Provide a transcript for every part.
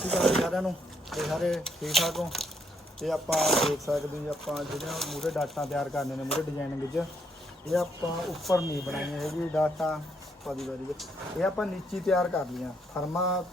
ਸ਼੍ਰੀ ਅਕਾਲ ਸਾਰਿਆਂ ਨੂੰ। ਤੇ ਸਾਰੇ ਠੀਕ ਠਾਕ ਹੋ? ਤੇ ਆਪਾਂ ਦੇਖ ਸਕਦੇ ਜੀ, ਆਪਾਂ ਜਿਹੜੀਆਂ ਮੂਰੇ ਡਾਟਾਂ ਤਿਆਰ ਕਰਨੇ ਨੇ ਮੂਰੇ ਡਿਜ਼ਾਈਨਿੰਗ ਵਿੱਚ, ਇਹ ਆਪਾਂ ਉੱਪਰ ਨਹੀਂ ਬਣਾਈਆਂ ਹੈਗੀ ਡਾਟਾ। ਪਾਦੀ ਵਾਰੀ ਇਹ ਆਪਾਂ ਨੀਚੀ ਤਿਆਰ ਕਰ ਲਈਆਂ। ਫਰਮਾ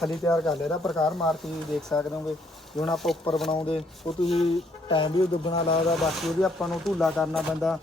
ਥਲੀ ਤਿਆਰ ਕਰ ਲਿਆ। ਇਹਦਾ ਪ੍ਰਕਾਰ ਮਾਰ ਕੇ ਦੇਖ ਸਕਦੇ ਹੋਗੇ। ਜੇ ਹੁਣ ਆਪਾਂ ਉੱਪਰ ਬਣਾਉਂਦੇ, ਉਹ ਤੁਸੀਂ ਟਾਈਮ ਵੀ ਦੁੱਗਣਾ ਲੱਗਦਾ ਬਾਕੀ ਉਹ ਵੀ ਆਪਾਂ ਨੂੰ ਢੂਲਾ ਕਰਨਾ ਪੈਂਦਾ।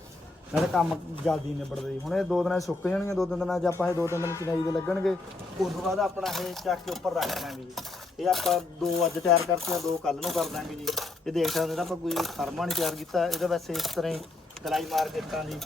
ਨਾਲੇ ਕੰਮ ਜਲਦੀ ਨਿਬੜਦਾ ਜੀ। ਹੁਣ ਇਹ ਦੋ ਦਿਨਾਂ ਸੁੱਕ ਜਾਣਗੇ, ਦੋ ਤਿੰਨ ਦਿਨਾਂ 'ਚ ਆਪਾਂ ਇਹ ਦੋ ਤਿੰਨ ਦਿਨ ਚਿਨਾਈ ਦੇ ਲੱਗਣਗੇ। ਉਸ ਤੋਂ ਬਾਅਦ ਆਪਣਾ ਇਹ ਚੱਕ ਕੇ ਉੱਪਰ ਰੱਖ ਦਾਂਗੇ ਜੀ। ਇਹ ਆਪਾਂ ਦੋ ਅੱਜ ਤਿਆਰ ਕਰਤੀਆਂ ਦੋ ਕੱਲ ਨੂੰ ਕਰ ਦਾਂਗੇ ਜੀ। ਇਹ ਦੇਖ ਸਕਦੇ ਹੋ ਆਪਾਂ ਕੋਈ ਫਰਮਾ ਨਹੀਂ ਤਿਆਰ ਕੀਤਾ। ਇਹਦਾ ਵੈਸੇ ਇਸ ਤਰ੍ਹਾਂ ਹੀ ਗਲਾਈ ਮਾਰ ਕੇ ਇੱਟਾਂ ਦੀ।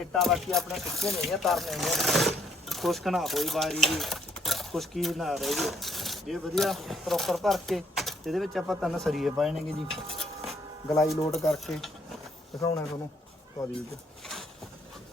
ਇੱਟਾਂ ਬਾਕੀ ਆਪਣੇ ਸੁੱਕੇ ਨਹੀਂ ਹੈ ਤਰਨੇ ਨੇ ਖੁਸ਼ਕ ਨਾ ਹੋਈ ਵਾਰੀ ਦੀ ਖੁਸ਼ਕੀ ਨਾ ਰਹੇ ਜੀ। ਇਹ ਵਧੀਆ ਪ੍ਰੋਪਰ ਭਰ ਕੇ ਇਹਦੇ ਵਿੱਚ ਆਪਾਂ ਤਿੰਨ ਸਰੀਏ ਪਾਣਗੇ ਜੀ। ਗਲਾਈ ਲੋਡ ਕਰਕੇ ਦਿਖਾਉਣਾ ਤੁਹਾਨੂੰ ਸੌਰੀ ਵਿੱਚ।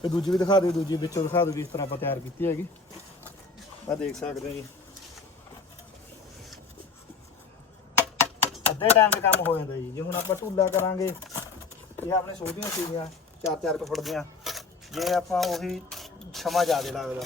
ਤੇ ਦੂਜੀ ਵੀ ਦਿਖਾ ਦਿਓ, ਦੂਜੀ ਵਿੱਚੋਂ ਦਿਖਾ ਦਿਓ ਕਿਸ ਤਰ੍ਹਾਂ ਆਪਾਂ ਤਿਆਰ ਕੀਤੀ ਹੈਗੀ। ਆ ਦੇਖ ਸਕਦੇ ਹੋ ਜੀ। ਅੱਧੇ ਟਾਈਮ 'ਚ ਕੰਮ ਹੋ ਜਾਂਦਾ ਜੀ। ਜੇ ਹੁਣ ਆਪਾਂ ਢੂਲਾ ਕਰਾਂਗੇ, ਇਹ ਆਪਣੇ ਸੋਧੀਆਂ ਸੀਗੀਆਂ, ਚਾਰ ਚਾਰ ਕੁ ਫੁੱਟ ਦੀਆਂ। ਜੇ ਆਪਾਂ ਉਹੀ ਸਮਾਂ ਜ਼ਿਆਦਾ ਲੱਗਦਾ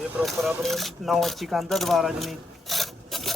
ਇਹ ਪ੍ਰੋਪਰ ਆਪਣੀ 9 ਇੰਚੀ ਕੰਧ ਦੁਬਾਰਾ ਜਿੰਨੀ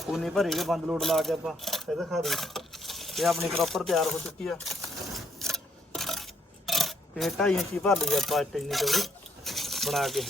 ਉਨੇ ਭਰੇਗੇ ਬੰਦ ਲੋਡ ਲਾ ਕੇ ਆਪਾਂ ਇਹ ਦਿਖਾ ਦਿਓ ਇਹ ਆਪਣੀ ਪ੍ਰੋਪਰ ਤਿਆਰ ਹੋ ਚੁੱਕੀ ਆ। ਤੇ 2.5 ਇੰਚੀ ਭਰ ਲਈ ਆਪਾਂ ਇੱਟ ਇੰਨੀ ਚੌੜੀ ਬਣਾ ਕੇ।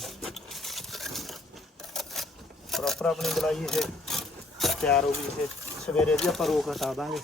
ਪ੍ਰੋਪਰ ਆਪਣੀ ਗਲਾਈ ਇਹ। ਤਿਆਰ ਹੋ ਗਈ ਇਹ ਸਵੇਰੇ ਵੀ ਆਪਾਂ ਰੋਕ ਹਟਾ ਦਾਂਗੇ।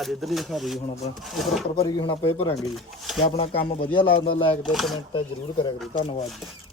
ਅੱਜ ਇੱਧਰ ਹੀ ਦਿਖਾ ਦਈਏ ਹੁਣ ਆਪਾਂ ਇਹ ਪ੍ਰੋਪਰ ਭਰੀ, ਹੁਣ ਆਪਾਂ ਇਹ ਭਰਾਂਗੇ ਜੀ। ਜੇ ਆਪਣਾ ਕੰਮ ਵਧੀਆ ਲੱਗਦਾ ਲਾਇਕ ਦੋ ਕਮੈਂਟ ਤਾਂ ਜ਼ਰੂਰ ਕਰਿਆ ਕਰੋ। ਧੰਨਵਾਦ ਜੀ।